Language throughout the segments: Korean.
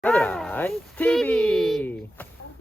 나드라이 TV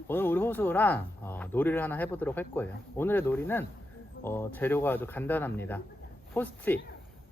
오늘 우리 호수랑 어, 놀이를 하나 해보도록 할 거예요. 오늘의 놀이는 어, 재료가 아주 간단합니다. 포스트잇.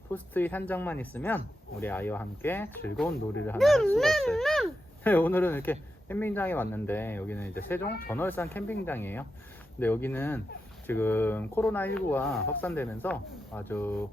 포스트잇 한 장만 있으면 우리 아이와 함께 즐거운 놀이를 하나 할 수가 있어요. 네, 오늘은 이렇게 캠핑장에 왔는데 여기는 이제 세종 전월산 캠핑장이에요. 근데 여기는 지금 코로나19가 확산되면서 아주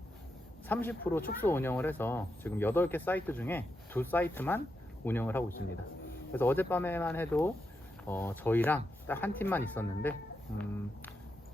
30% 축소 운영을 해서 지금 8개 사이트 중에 두 사이트만 운영을 하고 있습니다. 그래서 어젯밤에만 해도 어, 저희랑 딱 한 팀만 있었는데 음,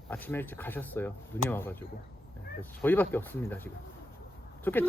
아침에 일찍 가셨어요. 눈이 와가지고. 네, 그래서 저희밖에 없습니다 지금. 좋겠죠?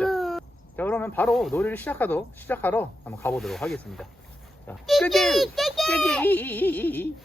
자 그러면 바로 놀이를 시작하도 시작하러 한번 가보도록 하겠습니다. 자, 끄기! 끄기!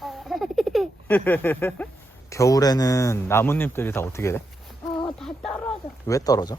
겨울에는 나뭇잎들이 다 어떻게 돼? 어, 다 떨어져. 왜 떨어져?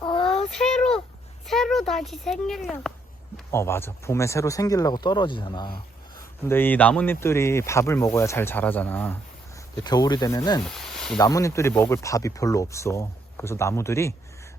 어, 새로, 새로 다시 생기려고. 어 맞아. 봄에 새로 생기려고 떨어지잖아. 근데 이 나뭇잎들이 밥을 먹어야 잘 자라잖아. 근데 겨울이 되면은 이 나뭇잎들이 먹을 밥이 별로 없어. 그래서 나무들이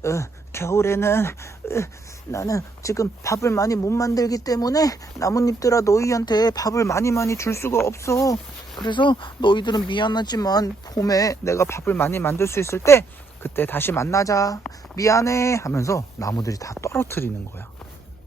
어, 겨울에는 어, 나는 지금 밥을 많이 못 만들기 때문에 나뭇잎들아 너희한테 밥을 많이 많이 줄 수가 없어. 그래서 너희들은 미안하지만 봄에 내가 밥을 많이 만들 수 있을 때 그때 다시 만나자 미안해 하면서 나무들이 다 떨어뜨리는 거야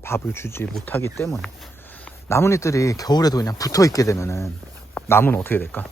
밥을 주지 못하기 때문에 나뭇잎들이 겨울에도 그냥 붙어 있게 되면은 나무는 어떻게 될까?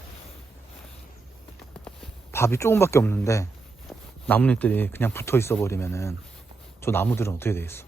밥이 조금밖에 없는데 나뭇잎들이 그냥 붙어 있어 버리면은 저 나무들은 어떻게 되겠어?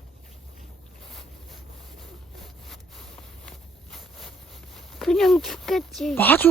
그냥 죽겠지. 맞아.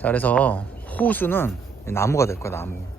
자 그래서 호수는 나무가 될 거야 나무.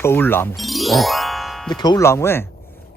겨울 나무. 어. 근데 겨울 나무에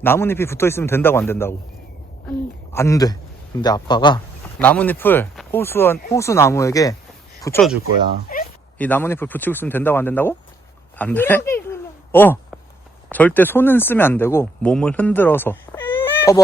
나뭇잎이 붙어 있으면 된다고 안 된다고? 안 돼. 안 돼. 근데 아빠가 나뭇잎을 호수, 호수 나무에게 붙여줄 거야. 이 나뭇잎을 붙이고 있으면 된다고 안 된다고? 안 돼? 어! 절대 손은 쓰면 안 되고 몸을 흔들어서. 봐봐.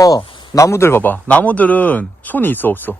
나무들 봐봐. 나무들은 손이 있어 없어?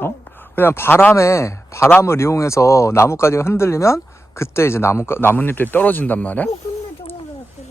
어? 그냥 바람에 바람을 이용해서 나뭇가지가 흔들리면 그때 이제 나무 나뭇잎들이 떨어진단 말이야. 어, 근데 저건 왜 어떻게 해?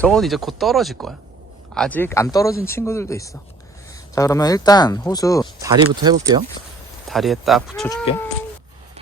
저건 이제 곧 떨어질 거야. 아직 안 떨어진 친구들도 있어. 자, 그러면 일단 호수 다리부터 해볼게요. 다리에 딱 붙여줄게.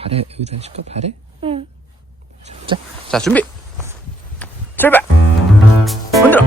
발에, 여기다 해줄까? 발에? 응. 자, 자, 준비! 출발! 흔들어!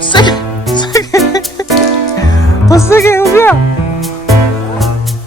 세게! 세게! 더 세게, 호수야!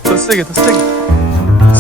더 세게, 더 세게.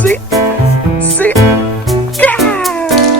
세게! 세게! 야!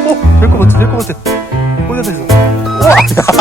오! 될것 같아, 될 것 같아. 어디다 했어? 우와!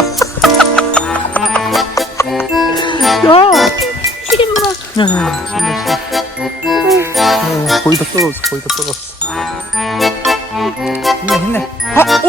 야! 신발. 야, 신발, 신발. 어, 거의 다 떨어졌어, 거의 다 떨어졌어. 힘내, 힘내. 아, 오!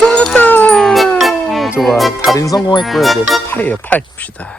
떨어졌다! 좋아, 달인 성공했고요. 이제 팔이에요, 팔. 봅시다.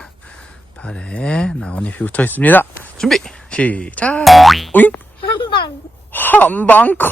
팔에 나뭇잎이 붙어 있습니다. 준비, 시작! 오잉? 한 방. 한 방 컷!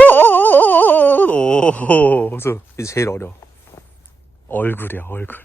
오, 호수. 이제 제일 어려워. 얼굴이야, 얼굴.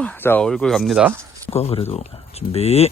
까! 자, 얼굴 갑니다. 까, 그래도. 준비.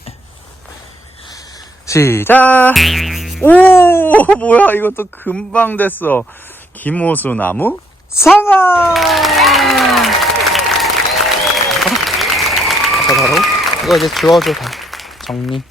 시작! 오, 뭐야, 이것도 금방 됐어. 김호수 나무 상아! 자, 바로. 이거 이제 주워줘, 다. 정리.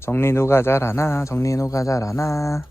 정리 누가 잘하나 정리 누가 잘하나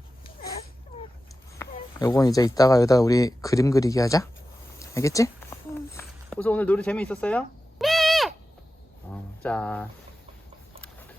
요건 이제 이따가 여기다 우리 그림 그리기 하자 알겠지? 호수 오늘 놀이 재미있었어요? 자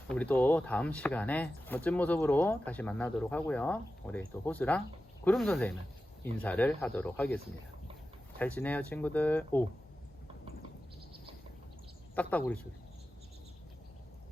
우리 또 다음 시간에 멋진 모습으로 다시 만나도록 하고요 우리 또 호수랑 구름 선생님은 인사를 하도록 하겠습니다 잘 지내요 친구들 오 딱따구리 소리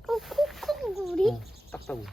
어, 콧구리? 어, 딱따구리.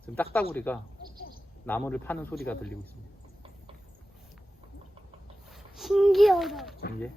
지금 딱따구리가 나무를 파는 소리가 들리고 있습니다. 신기하다. 이제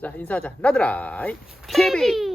자 인사하자. 나드라이 TV.